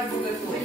Bye.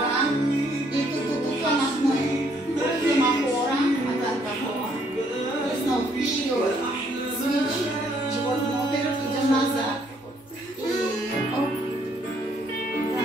Бага. И тут, махной. Хемахора, аган кахора. И снова вперед, свич, живот внутрь, идем назад. И оп. Да,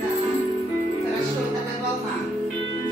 да. Хорошо, такая волна.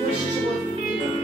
Больше живот вперед.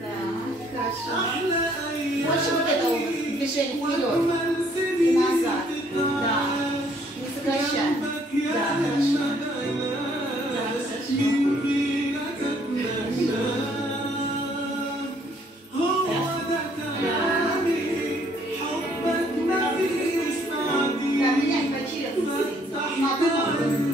Да, хорошо. Больше вот этого движения вперед.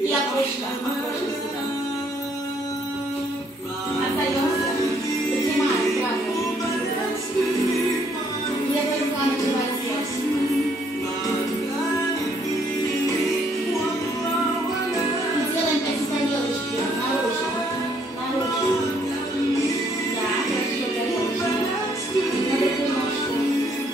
E a Costa.